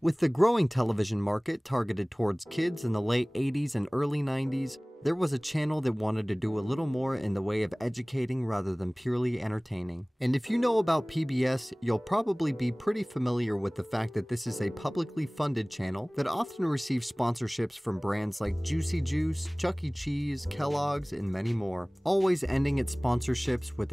With the growing television market targeted towards kids in the late 80s and early 90s, there was a channel that wanted to do a little more in the way of educating rather than purely entertaining. And if you know about PBS, you'll probably be pretty familiar with the fact that this is a publicly funded channel that often receives sponsorships from brands like Juicy Juice, Chuck E. Cheese, Kellogg's, and many more, always ending its sponsorships with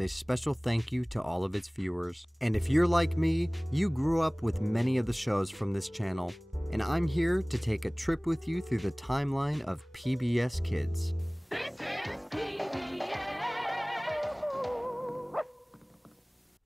a special thank you to all of its viewers. And if you're like me, you grew up with many of the shows from this channel, and I'm here to take a trip with you through the timeline of PBS Kids.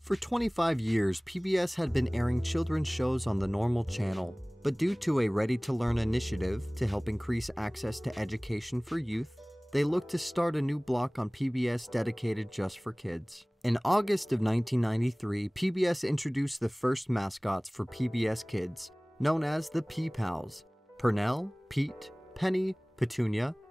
For 25 years, PBS had been airing children's shows on the normal channel, but due to a Ready to Learn initiative to help increase access to education for youth, they looked to start a new block on PBS dedicated just for kids. In August of 1993, PBS introduced the first mascots for PBS Kids, known as the P Pals. Pernell, Pete, Penny, Petunia,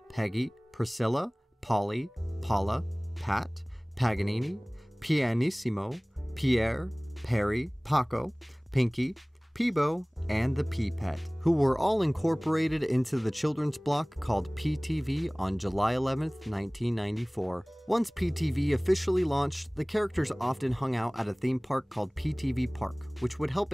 Peggy, Priscilla, Polly, Paula, Pat, Paganini, Pianissimo, Pierre, Perry, Paco, Pinky, Peebo, and the P-Pet, who were all incorporated into the children's block called PTV on July 11, 1994. Once PTV officially launched, the characters often hung out at a theme park called PTV Park, which would help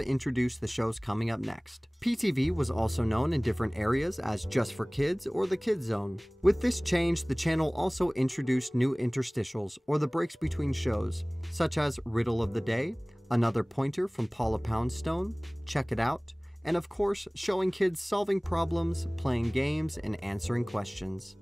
introduce the shows coming up next. PTV was also known in different areas as Just for Kids or the Kids Zone. With this change, the channel also introduced new interstitials, or the breaks between shows, such as Riddle of the Day, Another Pointer from Paula Poundstone, Check It Out, and of course, showing kids solving problems, playing games, and answering questions.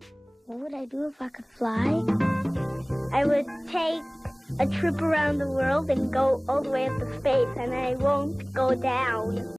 What would I do if I could fly? I would take a trip around the world and go all the way up to space, and I won't go down.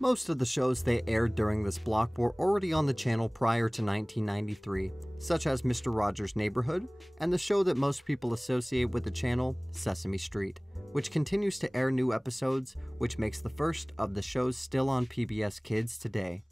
Most of the shows they aired during this block were already on the channel prior to 1993, such as Mr. Rogers' Neighborhood and the show that most people associate with the channel, Sesame Street, which continues to air new episodes, which makes the first of the shows still on PBS Kids today.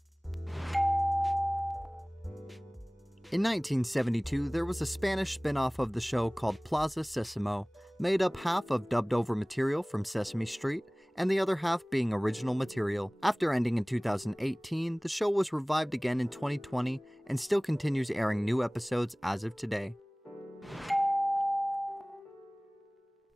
In 1972, there was a Spanish spin off of the show called Plaza Sesamo, made up half of dubbed over material from Sesame Street and the other half being original material. After ending in 2018, the show was revived again in 2020 and still continues airing new episodes as of today.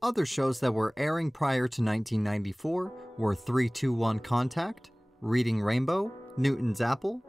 Other shows that were airing prior to 1994 were 321 Contact, Reading Rainbow, Newton's Apple,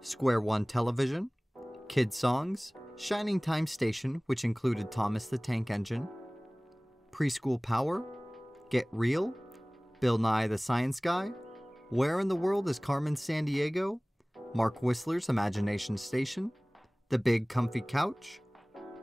Square One Television, Kid Songs, Shining Time Station, which included Thomas the Tank Engine, Preschool Power, Get Real, Bill Nye the Science Guy, Where in the World is Carmen Sandiego, Mark Whistler's Imagination Station, The Big Comfy Couch,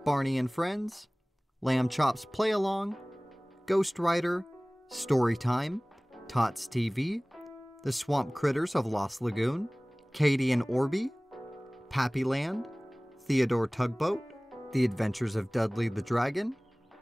Barney and Friends, Lamb Chops Play Along, Ghostwriter, Storytime, Tots TV, The Swamp Critters of Lost Lagoon, Katie and Orbie, Pappy Land, Theodore Tugboat, The Adventures of Dudley the Dragon,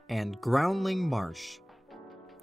and Groundling Marsh.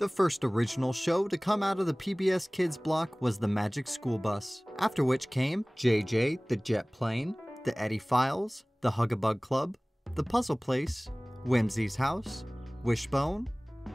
The first original show to come out of the PBS Kids block was The Magic School Bus, after which came JJ the Jet Plane, The Eddie Files, The Hugabug Club, The Puzzle Place, Whimsy's House, Wishbone,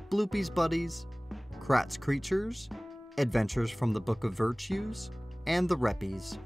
Bloopy's Buddies, Kratts Creatures, Adventures from the Book of Virtues, and The Reppies.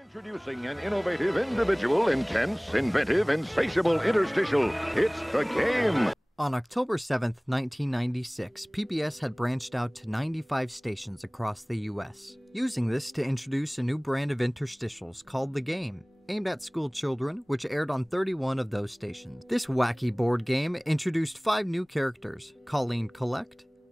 Introducing an innovative, individual, intense, inventive, insatiable interstitial. It's the game. On October 7, 1996, PBS had branched out to 95 stations across the US, using this to introduce a new brand of interstitials called The Game, aimed at school children, which aired on 31 of those stations. This wacky board game introduced five new characters Colleen Collect,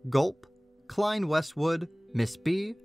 Gulp, Klein Westwood, Miss B,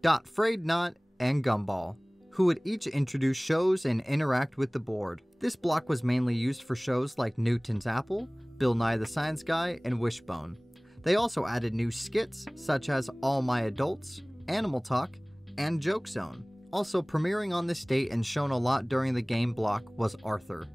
Dot Frayed Not, and Gumball, who would each introduce shows and interact with the board. This block was mainly used for shows like Newton's Apple, Bill Nye the Science Guy, and Wishbone. They also added new skits such as All My Adults, Animal Talk, and Joke Zone. Also premiering on this date and shown a lot during the game block was Arthur.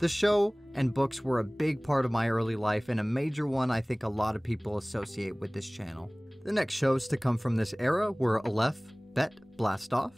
The show and books were a big part of my early life and a major one I think a lot of people associate with this channel. The next shows to come from this era were Aleph, Bet, Blastoff,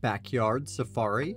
Backyard Safari,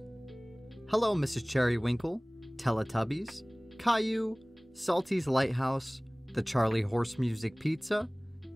Hello Mrs. Cherrywinkle, Teletubbies, Caillou, Salty's Lighthouse, The Charlie Horse Music Pizza,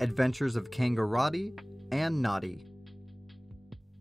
Adventures of Kangarati, and Noddy.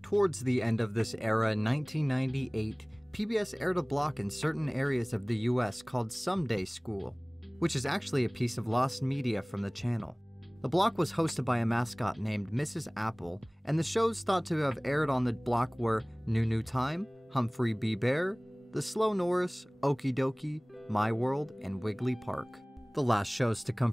Towards the end of this era in 1998, PBS aired a block in certain areas of the US called Someday School, which is actually a piece of lost media from the channel. The block was hosted by a mascot named Mrs. Apple, and the shows thought to have aired on the block were New New Time, Humphrey B. Bear, The Slow Norris, Okie Dokie, My World, and Wiggly Park. The last shows to come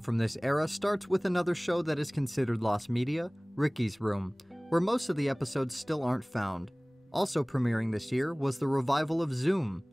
from this era starts with another show that is considered lost media, Ricky's Room, where most of the episodes still aren't found. Also premiering this year was the revival of Zoom,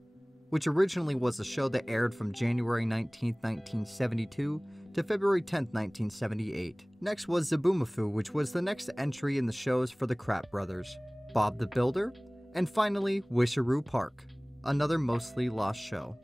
which originally was a show that aired from January 19, 1972 to February 10, 1978. Next was Zoboomafoo, which was the next entry in the shows for the Kratt Brothers, Bob the Builder, and finally Wisharoo Park, another mostly lost show.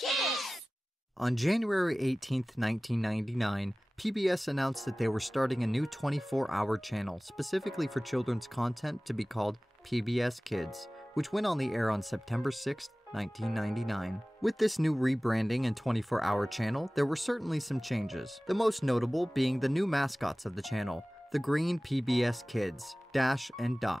On January 18, 1999, PBS announced that they were starting a new 24 hour channel specifically for children's content to be called PBS Kids, which went on the air on September 6, 1999. With this new rebranding and 24 hour channel, there were certainly some changes, the most notable being the new mascots of the channel the green PBS Kids, Dash and Dot.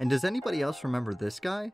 And does anybody else remember this guy?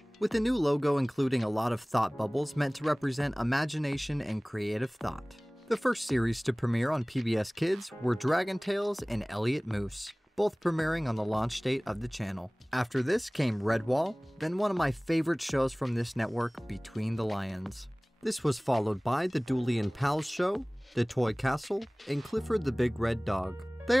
With the new logo including a lot of thought bubbles meant to represent imagination and creative thought. The first series to premiere on PBS Kids were Dragon Tales and Elliot Moose, both premiering on the launch date of the channel. After this came Redwall, then one of my favorite shows from this network, Between the Lions. This was followed by The Dooley and Pals Show, The Toy Castle, and Clifford the Big Red Dog. They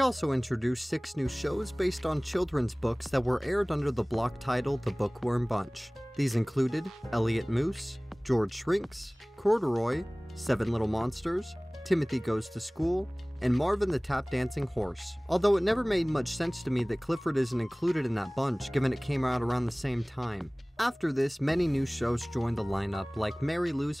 also introduced six new shows based on children's books that were aired under the block title The Bookworm Bunch. These included Elliot Moose, George Shrinks, Corduroy, Seven Little Monsters, Timothy Goes to School, and Marvin the Tap Dancing Horse. Although it never made much sense to me that Clifford isn't included in that bunch given it came out around the same time. After this, many new shows joined the lineup like Mary Lou's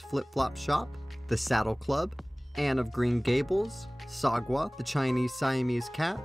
Flip Flop Shop, The Saddle Club, Anne of Green Gables, Sagwa, the Chinese Siamese Cat,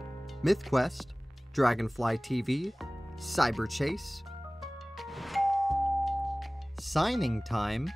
MythQuest, Dragonfly TV, Cyberchase, Signing Time,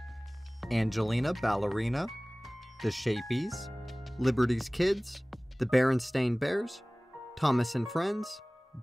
Angelina Ballerina, The Shapies, Liberty's Kids, The Berenstain Bears, Thomas and Friends,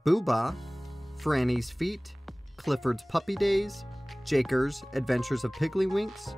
Boohbah, Franny's Feet, Clifford's Puppy Days, Jaker's Adventures of Piggly-Winks,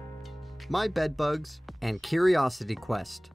My Bedbugs, and Curiosity Quest.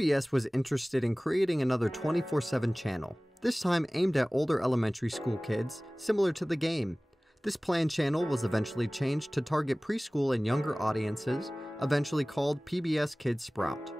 PBS was interested in creating another 24 7 channel, this time aimed at older elementary school kids, similar to the game. This planned channel was eventually changed to target preschool and younger audiences, eventually called PBS Kids Sprout.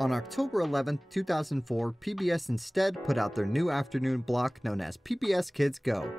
On October 11, 2004, PBS instead put out their new afternoon block known as PBS Kids Go.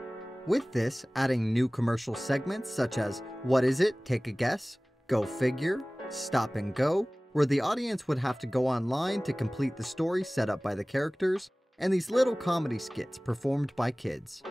With this, adding new commercial segments such as What Is It? Take a Guess, Go Figure, Stop and Go, where the audience would have to go online to complete the story set up by the characters, and these little comedy skits performed by kids.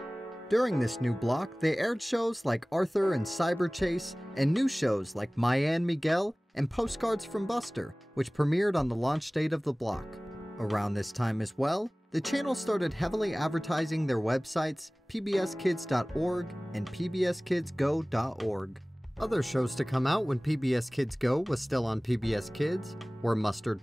During this new block, they aired shows like Arthur and Cyberchase, and new shows like Maya and Miguel and Postcards from Buster, which premiered on the launch date of the block. Around this time as well, the channel started heavily advertising their websites pbskids.org and pbskidsgo.org. Other shows to come out when PBS Kids Go was still on PBS Kids were Mustard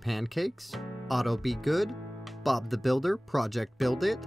Pancakes, Auto-B-Good, Bob the Builder, Project Build It,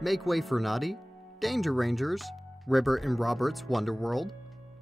Make Way for Noddy, Danger Rangers, Ribbert and Robert's Wonder World,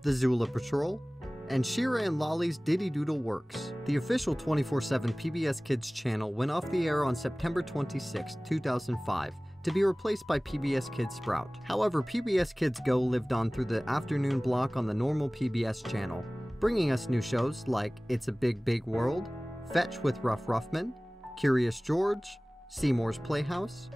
The Zula Patrol, and Shira and Lolly's Diddy Doodle Works. The official 24 7 PBS Kids channel went off the air on September 26, 2005 to be replaced by PBS Kids Sprout. However, PBS Kids Go lived on through the afternoon block on the normal PBS channel, bringing us new shows like It's a Big Big World, Fetch with Ruff Ruffman, Curious George, Seemore's Playhouse,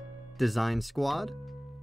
Design Squad,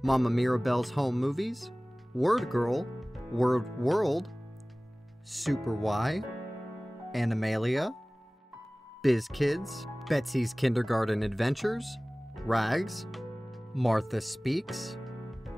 Mama Mirabelle's Home Movies, Word Girl, Word World, Super Why, Animalia, Biz Kids, Betsy's Kindergarten Adventures, Rags, Martha Speaks,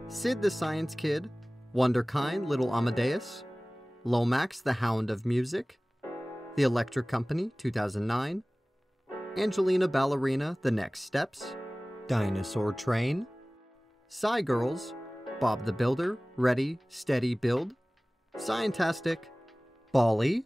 Sid the Science Kid, Wonderkind Little Amadeus, Lomax the Hound of Music, The Electric Company, 2009. Angelina Ballerina, The Next Steps. Dinosaur Train. SciGirls, Bob the Builder, Ready, Steady, Build. Scientastic. Bali.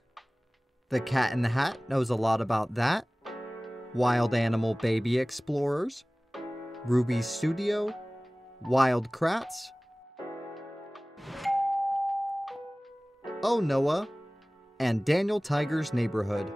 The Cat in the Hat knows a lot about that. Wild Animal Baby Explorers. Ruby Studio. Wild Kratts. Oh Noah, and Daniel Tiger's Neighborhood.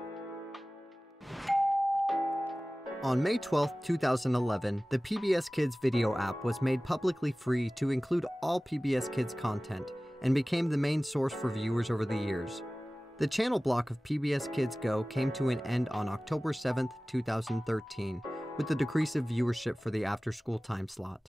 On May 12, 2011, the PBS Kids video app was made publicly free to include all PBS Kids content and became the main source for viewers over the years. The channel block of PBS Kids Go came to an end on October 7, 2013, with the decrease of viewership for the after school time slot.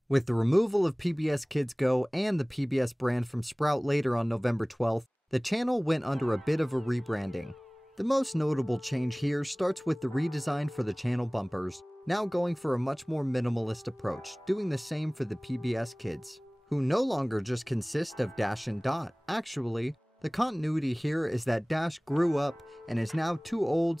With the removal of PBS Kids Go and the PBS brand from Sprout later on November 12th, the channel went under a bit of a rebranding. The most notable change here starts with the redesign for the channel bumpers, now going for a much more minimalist approach, doing the same for the PBS Kids, who no longer just consist of Dash and Dot. Actually, the continuity here is that Dash grew up and is now too old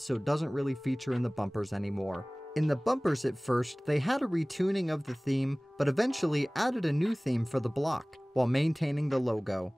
so doesn't really feature in the bumpers anymore. In the bumpers at first, they had a retuning of the theme, but eventually added a new theme for the block, while maintaining the logo.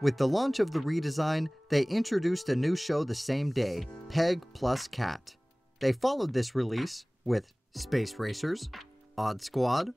With the launch of the redesign, they introduced a new show the same day, Peg plus Cat. They followed this release with Space Racers, Odd Squad,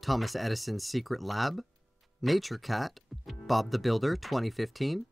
Thomas Edison's Secret Lab, Nature Cat, Bob the Builder 2015,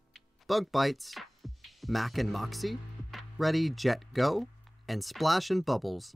Bug Bites, Mack and Moxy, Ready, Jet, Go, and Splash and Bubbles.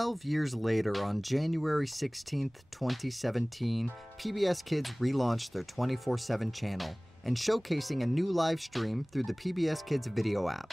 12 years later, on January 16, 2017, PBS Kids relaunched their 24 7 channel and showcasing a new live stream through the PBS Kids video app.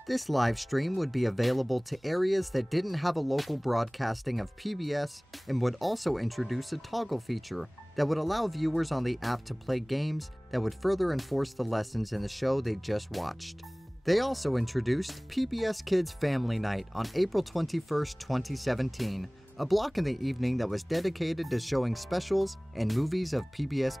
This live stream would be available to areas that didn't have a local broadcasting of PBS and would also introduce a toggle feature that would allow viewers on the app to play games that would further enforce the lessons in the show they just watched. They also introduced PBS Kids Family Night on April 21st, 2017, a block in the evening that was dedicated to showing specials and movies of PBS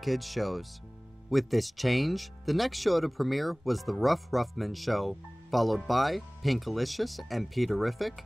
Kids shows. With this change, the next show to premiere was The Ruff Ruffman Show, followed by Pinkalicious and Peterific,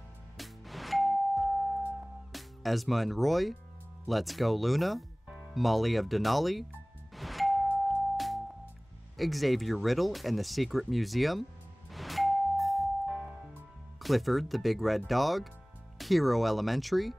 Esme and Roy, Let's Go Luna, Molly of Denali, Xavier Riddle and the Secret Museum, Clifford the Big Red Dog, Hero Elementary,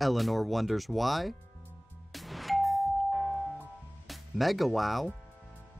Elinor Wonders Why, Mega Wow,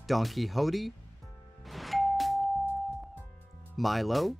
Donkey Hodie, Milo,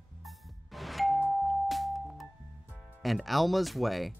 and Alma's Way.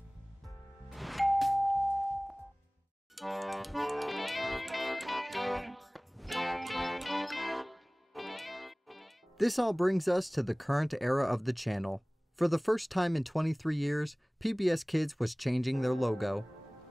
This all brings us to the current era of the channel. For the first time in 23 years, PBS Kids was changing their logo.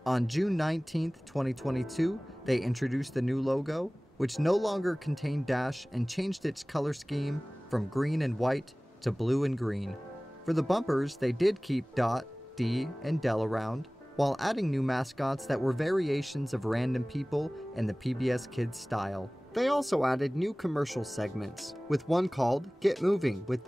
On June 19, 2022, they introduced the new logo, which no longer contained Dash and changed its color scheme from green and white to blue and green. For the bumpers, they did keep Dot, Dee, and Del around, while adding new mascots that were variations of random people in the PBS Kids style. They also added new commercial segments, with one called Get Moving with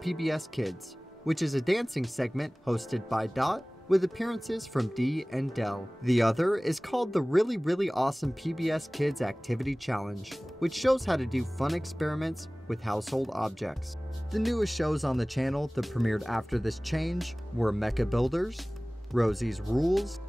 PBS Kids, which is a dancing segment hosted by Dot with appearances from Dee and Del. The other is called the Really Really Awesome PBS Kids Activity Challenge, which shows how to do fun experiments with household objects. The newest shows on the channel that premiered after this change were Mecha Builders, Rosie's Rules,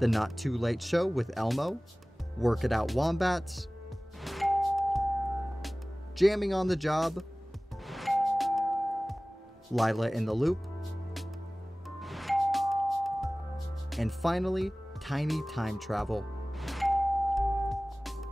The Not Too Late Show with Elmo, Work It Out. Wombats, Jamming on the Job, Lyla in the Loop, and finally, Tiny Time Travel.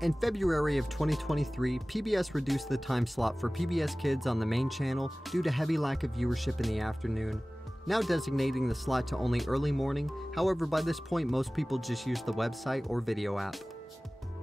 In February of 2023, PBS reduced the time slot for PBS Kids on the main channel due to heavy lack of viewership in the afternoon, now designating the slot to only early morning, however by this point most people just use the website or video app.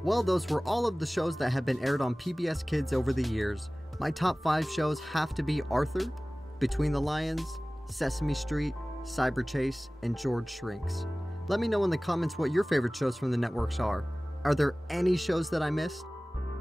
Well, those were all of the shows that have been aired on PBS Kids over the years. My top 5 shows have to be Arthur, Between the Lions, Sesame Street, Cyberchase, and George Shrinks. Let me know in the comments what your favorite shows from the networks are. Are there any shows that I missed?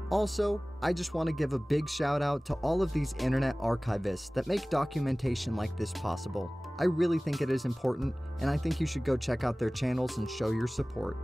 Also, I just want to give a big shout out to all of these internet archivists that make documentation like this possible. I really think it is important, and I think you should go check out their channels and show your support.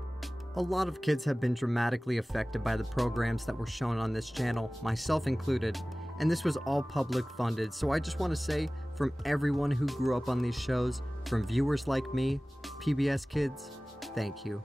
A lot of kids have been dramatically affected by the programs that were shown on this channel, myself included, and this was all public funded, so I just want to say from everyone who grew up on these shows, from viewers like me, PBS Kids, thank you.